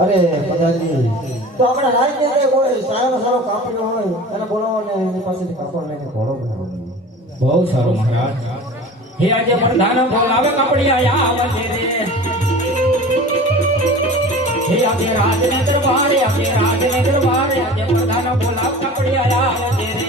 અરે પધારી તો આપણા રાજ્ય કોઈ સારામાં સારો કાપડ હોય એને બોલાવો ને એની પાસેથી કાપડ લઈને ઘોડો બહુ સારું મહારાજ. હે આજે પ્રધાન બોલાવે કપડિયા આવે રે. હે આજે રાજને દરબારે આજે રાજને દરબારે આજે પ્રધાન બોલાવ કપડિયા આવે રે.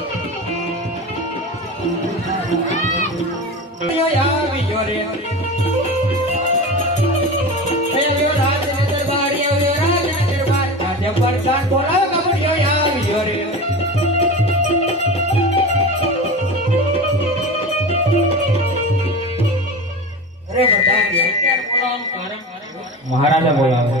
મહારાજા બોલાવે.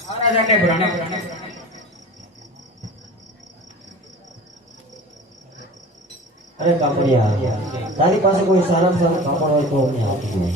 મહારાજાને અરે કાપડિયા તારી પાસે કોઈ સારા સારું કાપડ હોય તો અમને આપજો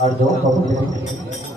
અડધો કપડ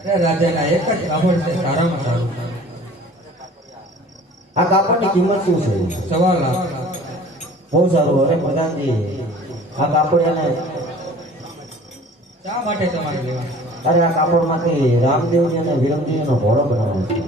અરે રાજાના એક જ કાપડ છે સારામાં સારું. આ કાપડની કિંમત શું છે? સવા લાખ. બહુ સારું અરે પ્રધાનજી આ કાપડ એને શા માટે તમારે લેવા? અરે આ કાપડમાંથી રામદેવજી અને વિરમજીનો ઘોડો બનાવવાનો છે.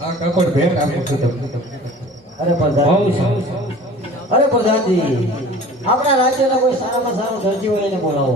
આ કાપડ ભેટ આપું છું તમને. અરે પ્રધાન અરે પ્રધાનજી. આપણા રાજ્યના કોઈ સારામાં સારો હોય એને બોલાવો.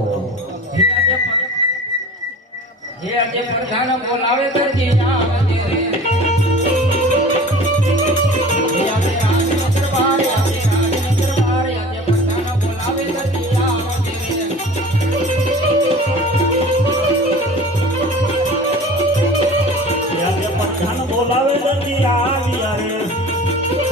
જે પ્રધાન બોલાવે દરજી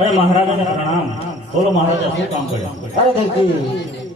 અરે મહારાજાને પ્રણામ. બોલો મહારાજા શું કામ કર્યું અરે દરજી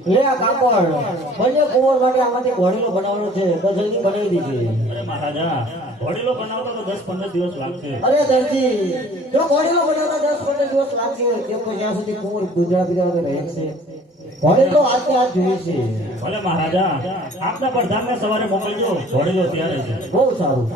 લે આ કાપડ. બંને કુંવર માટે આમાંથી ઘોડીલો બનાવવાનો છે. તો જલ્દી બનાવી દીધી અરે મહારાજા ઘોડીલો બનાવતો તો દસ પંદર દિવસ લાગશે. અરે દરજી જો ઘોડીલો બનાવતા દસ પંદર દિવસ હોય તેમ તો જ્યાં સુધી કુંવર ગુજરાત ગુજરાત રહે છે. ઘોડીલો આજે આજ જોઈએ છે. ભલે મહારાજા આપના પ્રધાનને સવારે મોકલજો ઘોડીલો ત્યારે છે બહુ સારું.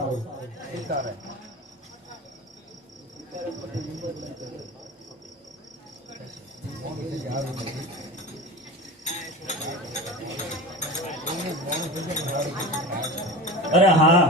અરે હા.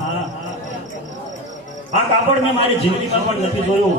આ કાપડ મેં મારી જિંદગીમાં પણ નથી જોયું.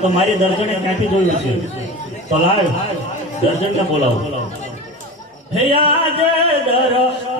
તો મારી દર્જને ક્યાંથી જોયું છે? તો લાવ. દર્જનને બોલાવો. હે યાદ દર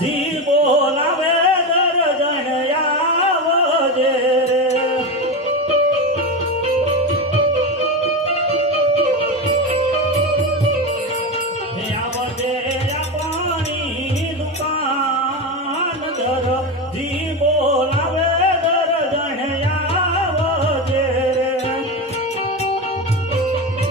જી બોલાવે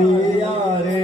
યારે.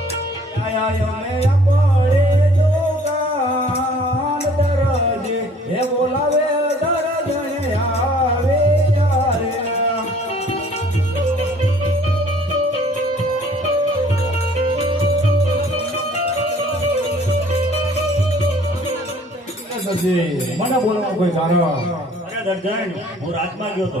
દરજી. મને બોલવાનું કોઈ કારણ અરે ને. હું રાતમાં ગયો તો.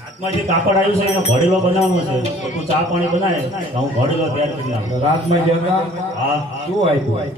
રાતમાં જે કાપડ આવ્યું છે એનો ઘડેલો બનાવવાનો છે. તો ચા પાણી બનાવે તો હું ઘડેલો તૈયાર કરી નાખું. રાતમાં જતા હા. શું આવ્યું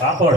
કાપડ.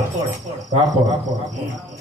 કાપડ. કાપડ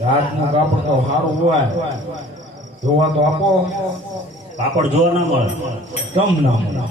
રાતનું કાપડ તો સારું હોય. જોવા તો આપો. કાપડ જોવા ના મળે. કમ ના મળે.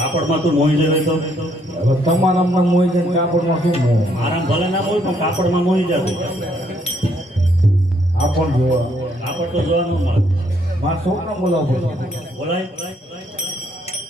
કાપડમાં તું મોહી જાય તો? હવે તમારા મન મોઈ જાય કાપડમાં શું મોહ? મારા ભલે ના મોય પણ કાપડમાં મોહી જતું. કાપડ જોવા. કાપડ તો જોવા ન મળે મારા છોકરા બોલાવો બોલાય.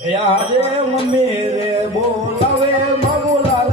એ આજે મમ્મી રે બોલાવે મા રે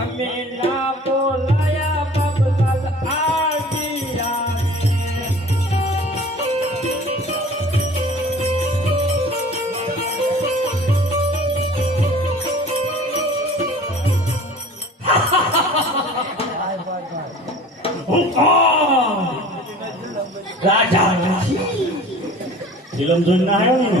ફિલ્મ જોઈને ના આવ્યો ને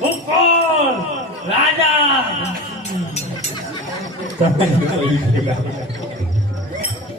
હું કોણ રાજા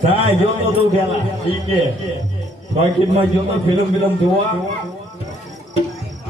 ત્યાં જોતો તું પેલા ઈ કે ટોકીઝમાં જોતો ફિલ્મ ફિલ્મ જોવા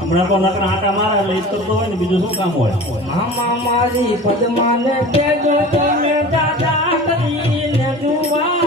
હમણાં તો નકરા આટા મારે, એટલે ઈ કરતો હોય ને, બીજું શું કામ હોય? મામા મારી પદ્માને કેજો તમે દાદા કરીને જુવાર.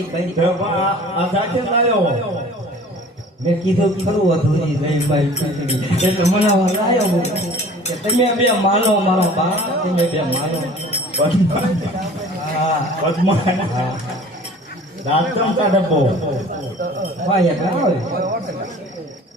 આ સાચે જ લાવ્યો મેં કીધું ખરું હતું રહી ભાઈ ખીચડી એટલે લાયો કે તમે બે માનો મારો બાપ તમે બે માનો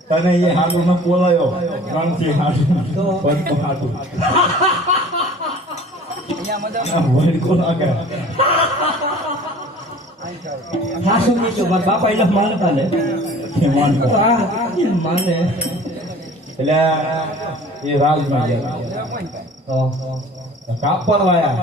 તને એ હાડુ ન બોલાયો ત્રણથી હાડુ તો? પદ્મ હાડુ સાસુ નીચું. બાપા એટલે માનતા ને. એ માનતો. હા માને. એટલે એ રાજમાં ગયા. કાપડ વાયા.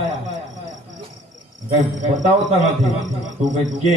કઈ બતાવતા નથી. તું કઈ કે.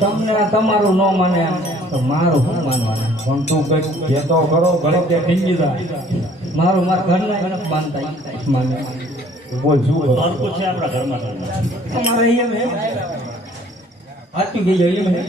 તમને તમારું ન માને તો મારું શું માનવાનું? પણ તું કઈ કહેતો કરો ઘડીક તે ઠીંગી જાય. મારું મારા ઘરના ગણપ માનતા માને. તું બોલ શું કરો છે આપણા ઘરમાં ઘરમાં. તમારે એમ હે સાચું કીધું એમ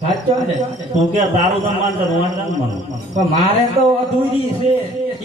સાચો ને તું કે તારું કામ માનતા હું મારે પણ મારે તો અધૂરી છે.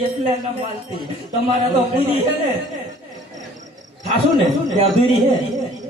એટલે ન માનતી તમારે તો પૂરી છે ને. થાશું ને કે અધૂરી છે?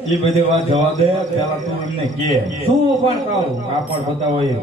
એ બધી વાત જવા દે પેલા તું એમને કે. શું પણ કહું કાપડ બતાવો એ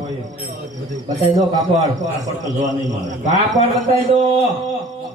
બતાવી દો કાપડ. કાપડ તો જોવા નહીં મળે. કાપડ બતાવી દો.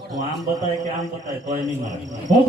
તું આમ બતાય કે આમ બતાય તોય નહીં મળે. હું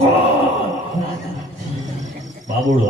બાબુડો.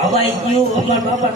હવાઈ ગયું અમાર બાપા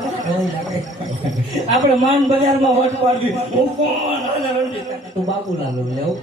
આપણે માન બજારમાં વટ પાડવી. હું કોણ હાલે રણજીત કાકા, તું બાબુલાલ લેવું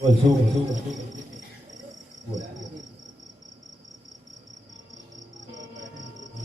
બોલ શું શું?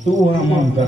શું આમ આમ કરે.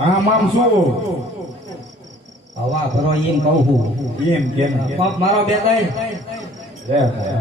આમ આમ શું? હવા ભરો એમ કહું છું. એમ કેમ? પગ મારો બે કઈ.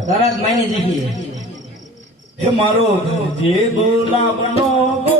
તરત માની દીધી એ મારો જે ગુલાબનો ગોઠો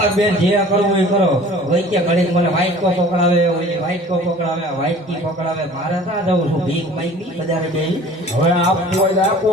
પણ બેન જે કરવું એ કરો. વઈ કે ઘડી મને વાઈટ કો પકડાવે ઓલી વાઈટ કો પકડાવે વ્હાઈટ કી પકડાવે. મારે ત્યાં જવું છું. ભીખ માંગી બજારે બે હવે આપવું હોય તો આપો.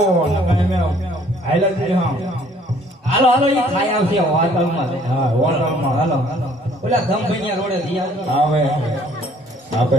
હાલો હાલો એ ખાઈ આવશે હોટલમાં. હા હોટલમાં. હાલો. ઓલા ધમભૈયા રોડે ધી આવે. આપે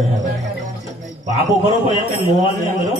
બાપુ ખરો કોઈ એક મોવા ની અંદર હો.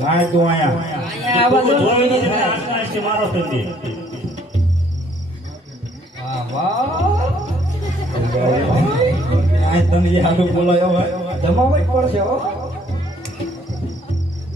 કાંઈ તું અહીંયા. મારો સંદેશ વાહ, વાહ. આ તને જે હાલું બોલાયો હોય જમાવટ પડશે હો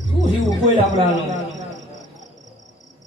શું થયું બોલ આપણાનું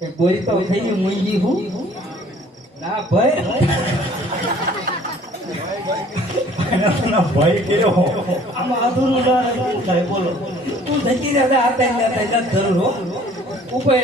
એ બોલ તો થઈ ગયું મૂંગી હું ના ભાઈ ભય કેવો આમાં અધૂરું થાય બોલો તું રહ્યા હતા આતા જતા જત જરૂર હો ઉપર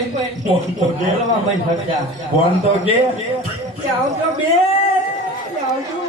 ફોન તો કે આવજો બે આવજો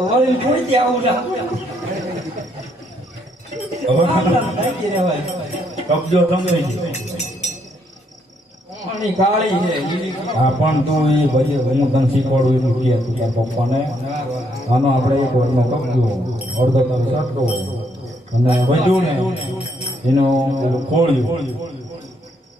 હવે કબજો તમે હા પણ તું એ ભલે હું તને શીખવાડું એટલું કે તું ત્યાં પપ્પાને આનો આપણે એક વારનો કબજો અડધો તારો સટકો અને વધુ ને એનું ખોળ્યું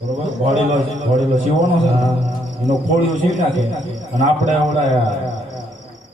બરોબર ઘોડેલો ઘોડેલો સીવવાનો છે એનો ખોળિયું છે નાખે. અને આપણે ઓલા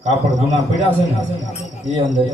કાપડ જૂના પીડા છે ને એ અંદર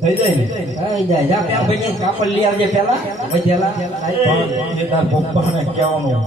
થઈ જાય. ને? થઈ જાય. જા ત્યાં ભાઈ કાપડ લઈ આવજે પેલા વધેલા પણ એ તાર પપ્પાને કહેવાનું.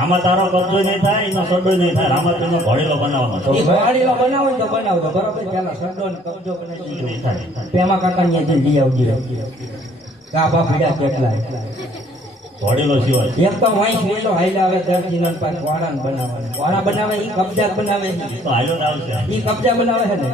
આમાં તારો કબજો નહીં થાય એનો સડો નહીં થાય. આમાં તેનો ઘોડેલો બનાવવાનો છે. એ બનાવો ને તો બનાવો તો બરાબર? પેલા સડો ને કબજો બનાવી દીધો થાય. પેમા કાકા ને જઈને લઈ આવજો. કાપા પીડા કેટલાય. ઘોડેલો સિવાય. એક તો વાંસ વેલો હાઈલા આવે દર્દી ને પાછ વાળાને બનાવવાનું. વાળા બનાવે ઈ કબજા બનાવે. તો હાલો ના આવશે ઈ કબજા બનાવે છે ને?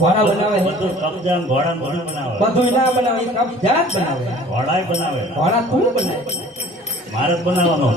ઘોડા બનાવે. છે બધું કબજા ને ઘોડા ને બધું બનાવે. બધું ના બનાવે ઈ કબજા જ બનાવે. ઘોડાય બનાવે. ઘોડા તું બનાવે. મારે બનાવવાનો.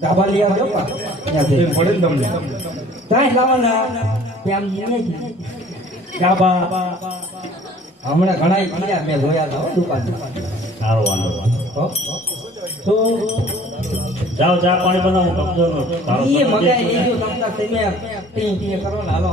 ધાબા લઈ આવજો પા પડે ને તમને. કાંઈ લાવવાના. ત્યાં નહીં ધાબા. હમણાં ઘણા મેં જોયા હતા દુકાન સારો વાંધો વાંધો? તો જાઓ ચા પાણી બનાવો કબજો નો ઈ મગાઈ જે લીધું તમને તમે ટી ટી કરો ને હાલો.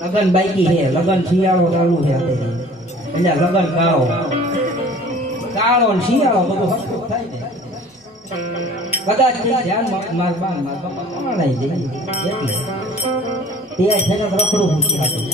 લગન બાઈકી હે લગન શિયાળો ચાલુ છે. એટલે લગન કાળો. કાળો ને શિયાળો બધું જ થાય ને. કદાચ ધ્યાન માર બાન માર બાપા પ્રમાણાઈ જાય એટલે. તે છે ને રખડું કાપડ?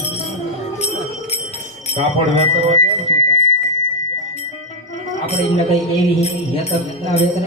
આપણે એમને કઈ એવી વેતન ના વેતન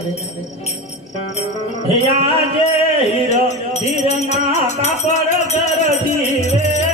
આજે હીર હીરના કાપડ દરદી રે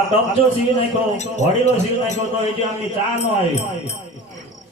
આ કબજો સીવી નાખ્યો વડીલો સીવી નાખ્યો તો હજી આમની ચા નો આવી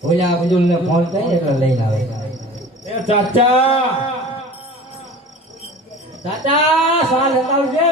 ઓલા બધું ને ફોન કરી એટલે લઈને આવે એ ચાચા ચાચા સાલ હટાવજે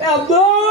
એ અબ્દુલ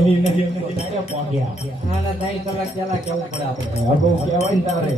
નથી ત્રણ કલાક પહેલા કેવું પડે આપણે. અડધો કહેવાય ને તારે.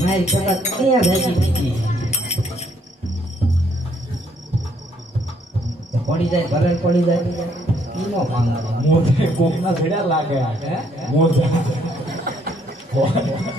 મારી કલાક ક્યાં ભેગી બીજી પડી જાય ભલે પડી જાય. મોઢે કોકના છેડ્યા લાગે. મોજા.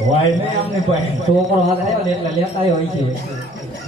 હોય નહીં આમને પાસે. છોકરો હાથ આવ્યો એટલે લેતા હોય છે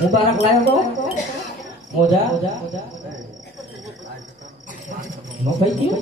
મુબારક લાવ્યો તો. મોજા. ખાઈ ગયું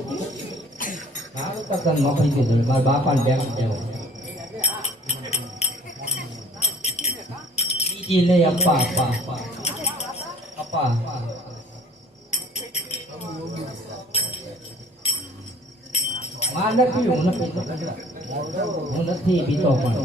સારું તો તને ખાઈ ગયું મારા બાપાને બેંક દેવો બીજી નહીં અપ્પા અપ્પા અપ્પા માર નથી, હું નથી. હું પીતો પણ.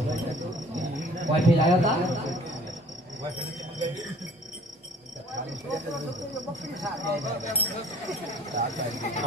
કોફી લાવ્યો તા?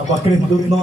બકરી દૂધ નો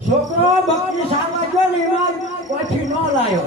છોકરો બકરી સામા ને પછી ન લાયો.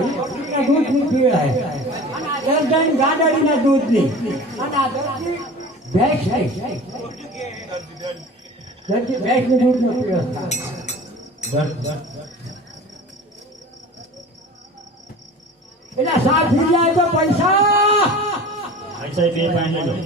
એને દૂધની પીવડાય દર્જન ગાડડીના દૂધની. અને આ દર્જી ભેંસ નહીં દૂધ નો પીવડતા એટલે સાફ થઈ જાય તો પૈસા. પૈસા બે પાંચ લેજો તું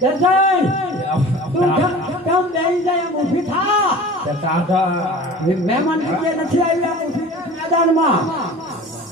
કેમ- કેમ બેસી જાય એમ ઊભી થા? મહેમાન તરીકે નથી આવ્યા ઊભી મેદાનમાં.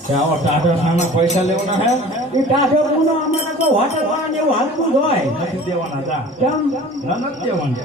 સાના પૈસા લેવાના હે? એ ટાઢો ગુનો અમારે તો હોટલ વાળા ને એવું હાલતું જ હોય. નથી દેવાના જા. કેમ? નથી દેવાના.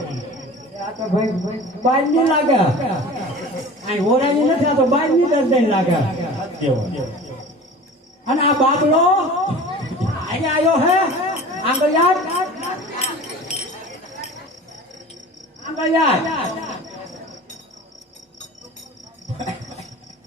આ તો ભાઈ બાજની લાગે. અહીં ઓરાની નથી આ તો બાજની લાગે. દેવાના. અને આ બાબલો આજે આવ્યો હે? આંગળિયાત આંગળિયાત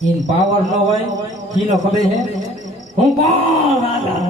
ઇન પાવર ન હોય કીનો ખબર હે? હું કોણ? રાજા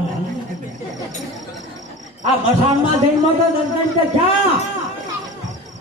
આ મસાણમાં જઈને તો દર્દન કે ક્યાં?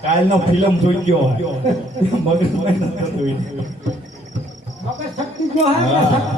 કાલનો ફિલ્મ જોઈ ગયો મગજ મગજ ગયો હે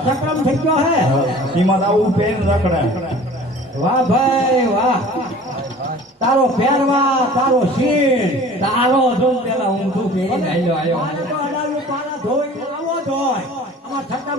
સક્રમ થઈ ગયો હે. એમાં આવું પેન રખડે. વાહ ભાઈ વાહ. તારો પહેરવા તારો સીન તારો જો પેલા હું તું પહેરી આવ્યો આવ્યો. પાડા ધોઈ આવો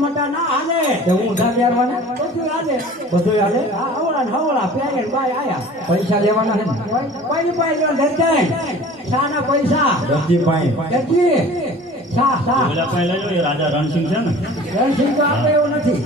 મટા ના હાલે. તે હું ઉધા પહેરવાના? બધું હાલે. બધું હાલે? આ હવળા ને હવળા પહેરીને બાય આયા. પૈસા લેવાના? કોઈ શાના પૈસા. દર્દી ભાઈ ધરજી શા શા ઓલા પાસે લેજો એ રાજા રણસિંહ છે ને. રણસિંહ તો આપણે એવું નથી.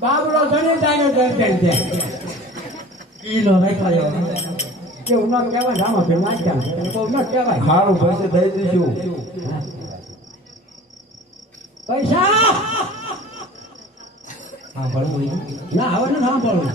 બાબરો છે. કીનો રાખ્યો એવું. ન કહેવાય રામા વાંચ્યા બહુ ન કહેવાય. સારું દઈ દઈશું. પૈસા! હા ભણવું ના હવે નથી સાંભળવું.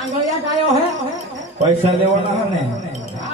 આંગળિયા કાયો હે. પૈસા લેવાના હે ને?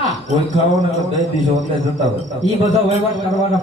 હા ને દઈ દઈશું એટલે જતા રહો. ઈ બધો વહીવટ કરવાનો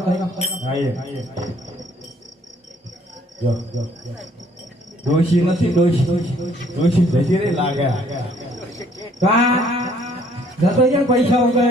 જો જો ડોશી નથી દોષી દોષી ભેજી રે લાગે. જતો પૈસા ઉગે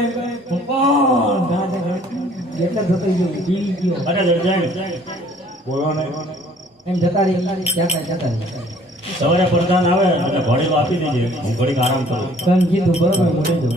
હું કોણ રાજા એટલે થતો ગયો જીવી ગયો. અરે દર્જન બોલો ને. એમ જતા રહી જતા જતા રહી સવારે પ્રધાન આવે એટલે ઘડીક આપી દેજે. હું ઘડીક આરામ કરું. કીધું બરોબર મોટે જો.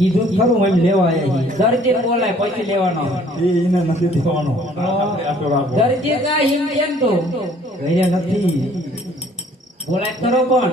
કીધું ખરું એમ લેવા આવ્યા દરજી બોલાય પછી લેવાનો. એ એને નથી દેવાનો આપણે આટલો રાખો દરજી કા હિમ કેમ તો? ઘરે નથી. બોલાય ખરો કોણ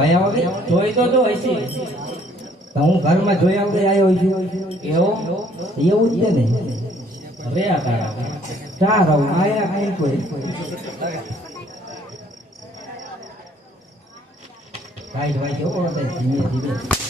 આવે જોઈ તો હશે. હું ઘરમાં જોઈ આવે આવ્યો છું. એવો? એવું જ છે ને. રે આ તારા. ચાર આવું આયા કઈ કોઈ. કાઈ ભાઈ જો ધીમે ધીમે.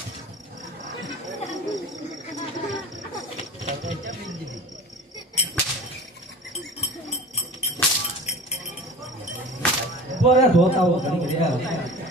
બરા ધોતા હો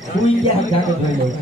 સુઈ ગયા જાકે જોઈ લઉં.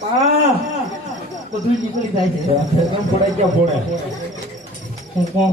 બા બધું નીકળી જાય છે. કેમ ફોડે ક્યાં ફોડે હું કોણ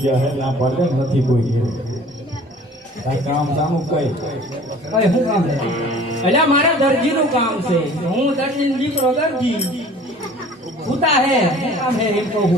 ક્યાં નથી કોઈ આ કામ સામુ કઈ અરે હું કામ લે એટલે મારા દરજીનું કામ છે. હું દરજી દીકરો દરજી. ઉતા હે કામ હે, એમ કહું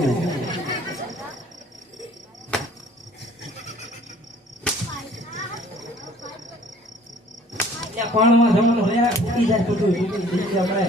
પાણમાં જમવાનું હોય જાય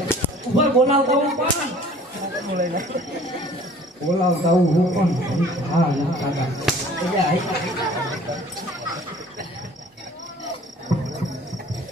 ઉપર બોલાવતા હું પણ. બોલાવતા હું પણ. હા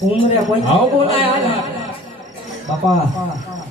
ઉમરે કોઈ આવો બોલાય હાલ બાપા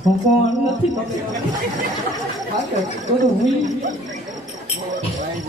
હું કોણ નથી ખબર. બધું ભૂલી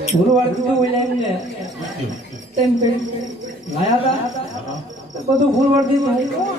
ભૂલવા કીધું હોય એમને. તેમ કરી લાયા હતા. બધું ભૂલવા દીધું હું.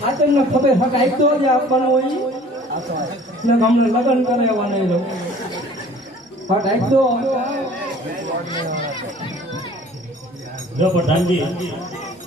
હા તો એમને ખબર હક આપ્યો જ આપવાનો હોય? ને અમને લગ્ન કરાવવાના એ લોકો હક આપ્યો જો પ્રધાનજી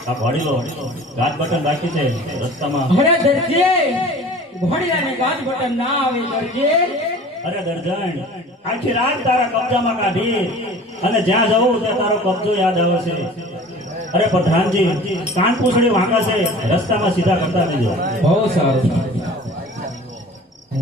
આ ભણી લો બટન બાકી છે રસ્તામાં. અરે દરજે ઘોડિયાને ગાજ બટન ના આવે દરજે. અરે દર્જન આખી રાત તારા કબજામાં કાઢી અને જ્યાં જવું ત્યાં તારો કબજો યાદ આવે છે. અરે પ્રધાનજી કાન પૂછડી વાંકા છે રસ્તામાં સીધા કરતા દેજો બહુ સારું.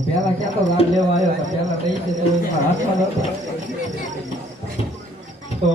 પેલા ક્યાં તો લાભ લેવા આવ્યો તો પેલા દીધું હાથમાં નતો તો